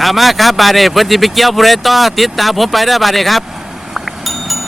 อามาครับบาดนี้เพิ่นสิไปเกี่ยวผู้ใดต่อติดตามผมไปได้บาดนี้ครับ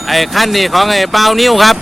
ไอ้ขั้นนี้ของไอ้เปานิ้วครับ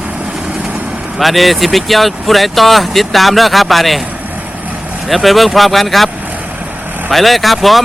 บาดนี้สิไปเกี่ยวผู้ใดต่อติดตามเด้อครับบาดนี้เดี๋ยวไปเบิ่งพร้อมกันครับ ไปเลยครับผม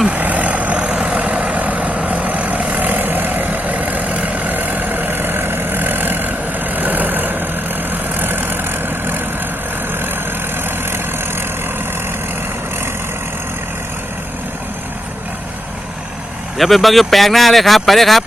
เดี๋ยวไปเบิ่งอยู่แปลงหน้าเลยครับ ไปเลยครับ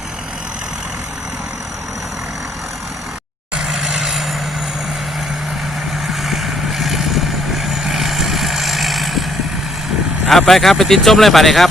เอาไปครับไปติดชมเลยบัดนี้ครับ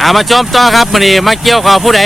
เอามาชมต่อครับมันนี้มาเกี่ยวเขาผู้ใด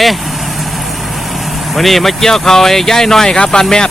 มันนี้มาเกี่ยวเขาไอ้ย่ายน้อยครับปันแมท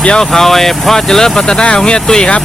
เกี่ยวเขาไอ้พ่อเจริญพัฒนาของเฮียตุ้ยครับ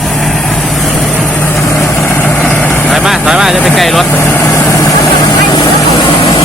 อยมาถอยมาจะไปใกล้รถ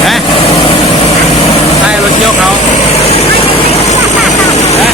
นะใช่รถเกี่ยวเขาวนะ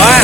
ว้า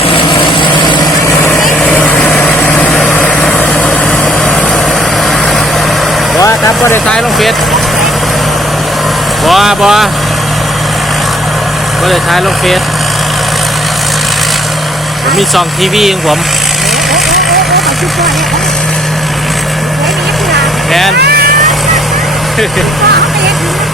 บัวครับก็ได้ทายลงเฟซบัวบัวก็ได้ทายลงเฟซผมมีซองทีวีของผม แมน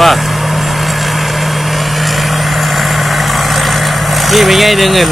ว่านี่ไม่ง่ายหนึ่งเงิน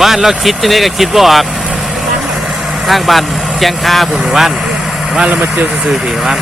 ว่านเราคิดจังไดก็คิดบ่ออกทางบ้านแจงคาผุนว่านว่านเรามาเจอซื่อๆทีว่าน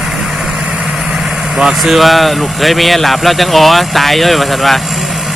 บอกซื้อว่าลูกเคยไม่ง่ายหลับเราจังอ๋อตายเลยว่าสันว่า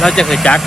เราจะเคยจัก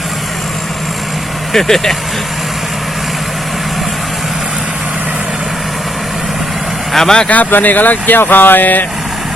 อามาครับตอนนี้ก็ลังเกี่ยวคอย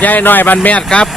ยายน้อยบันเมียดครับ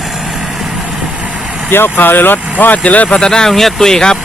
เกี่ยวข่าวในรถพ่อเจริญพัฒนาเฮียตุยครับ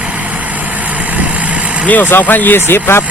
นิว2020ครับ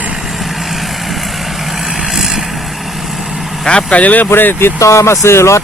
ครับก็จะเริ่มผู้ใดติดต่อมาซื้อรถ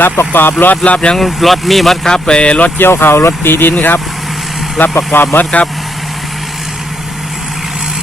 รับประกอบรถรับยังรถมีมัดครับไปรถเกี่ยวข่ารถตีดินครับ รับประกอบมัดครับ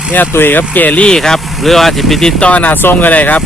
เนี่ยตุยครับเกลี่ครับ หรือว่าที่ไปติดต่อหนาทรงก็ได้ครับ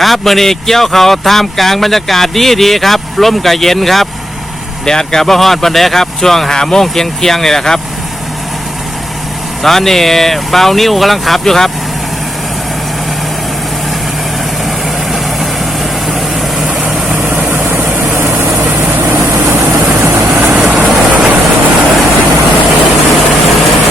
ครับมื่อนี้เกี่ยวเขาท่ามกลางบรรยากาศดีดีครับลมกับเย็นครับ แดดกับบ่ฮ้อนปันไดครับ ช่วงหาโมงเที่ยงเที่ยงนี่แหละครับ ตอนนี้เบานิ้วกำลังขับอยู่ครับ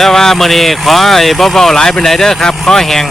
แต่ว่ามื่อนี้ขอไอ้เบาๆหลายเป็นไหนเด้อครับข้อแหง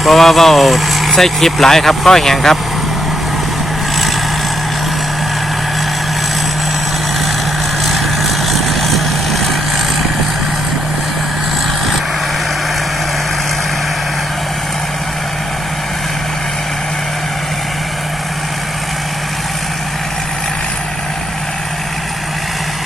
เพราะว่าเบาใส่คลิปหลายครับข้อแหงครับ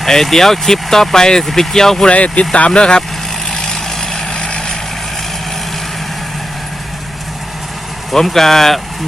เอ้เดี๋ยวคลิปต่อไปสิไปเกี่ยวผู้ใดติดตามเด้อครับผมก็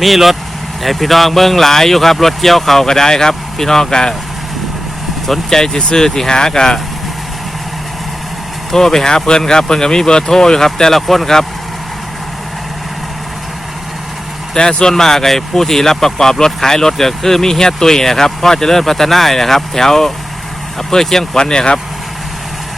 มีรถให้พี่น้องเบิ้งหลายอยู่ครับ รถเกี่ยวเข่าก็ได้ครับ พี่น้องก็สนใจสิซื้อที่หาก็โทรไปหาเพิ่อนครับ เพิ่อนก็มีเบอร์โทรอยู่ครับ แต่ละคนครับ แต่ส่วนมากไอ้ผู้ที่รับประกอบรถขายรถก็คือมีเฮียตุยนะครับพ่อจเจริญพัฒนานะครับ แถว อำเภอเชียงขวัญเนี่ยครับ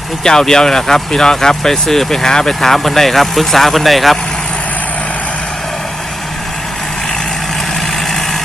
มีเจ้าเดียวนี่นะครับ พี่น้องครับไปซื้อไปหาไปถามเพิ่นได้ครับปรึกษาเพิ่นได้ครับ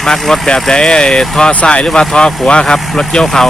มักรถแบบใดไอ้ท่อซ้ายหรือว่าท่อขวาครับรถเกี่ยวเขา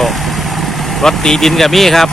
รถตีดินกับมีครับ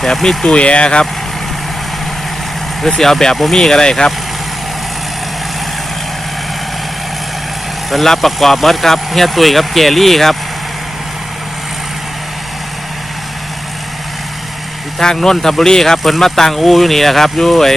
แบบมีตู้แอร์ครับหรือเสียเอาแบบบ่มีก็ได้ครับเป็นรับประกอบมดครับเฮียตุยครับเจลี่ครับ ที่ทางนนทบุรีครับเพิ่นมาตั้งอู่อยู่นี่นะครับอยู่ไอ้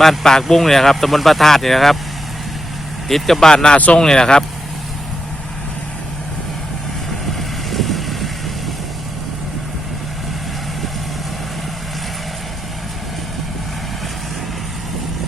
บ้านปากบุ้งเนี่ยครับตำบลประทาดนี่นะครับ ติดกับบ้านนาทรงนี่นะครับ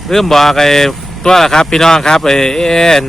เริ่มบอกไอ้ตัวละครับ พี่น้องครับไอ้เอ็น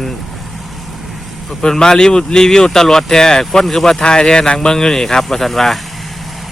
เพิ่นมารีวิวรีวิวตลอดแท้คนคือว่าทายแท้หนังเมืองอยู่นี่ครับว่าสันว่า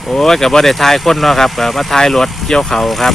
โอ้ยกับว่าได้ทายคนเนาะครับกับมาทายรถเกี่ยวเขาครับ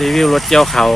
รีวิวรถเกี่ยวเขา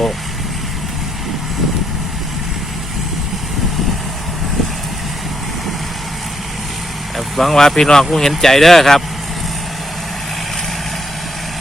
หวังว่าพี่น้องคงเห็นใจเด้อครับ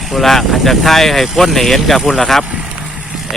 พุละอาจจะทายให้คนเห็นกับพุ่นละครับเอ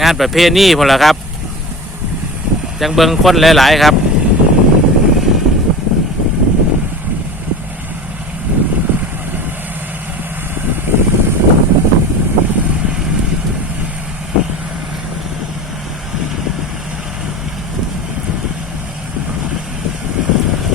งานประเภทนี้พนละครับ จังเบิงคนหลาย ๆ ครับ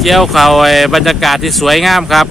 เที่ยวเขาบรรยากาศที่สวยงามครับ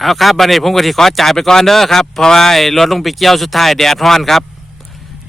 เอาครับบันนี้ผมก็ที่ขอจ่ายไปก่อนเด้อครับเพราะว่าไอ้รถลงไปเกี่ยวสุดท้ายแดดร้อนครับ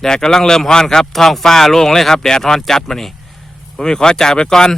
แดดกำลังเริ่มร้อนครับท้องฟ้าโล่งเลยครับแดดร้อนจัดมานี่ผมมีขอจ่ายไปก่อน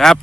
ครับ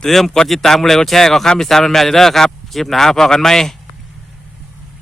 เตรียมกดติดตามกันเลยก็แชร์ขอข้ามพิซซ่าเป็นแม่เด้อครับคลิปหนาพอกันไหม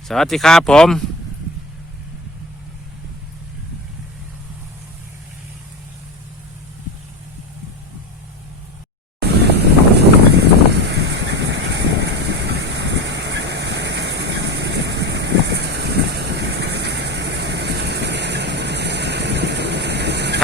สวัสดีครับผม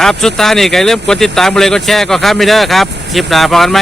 ครับสุดท้ายนี่ใครเริ่มกดติดตามเลยก็แชร์ก็ครับไม่เด้อครับคลิปหน้าพอกันไหม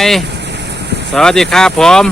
สวัสดีครับผม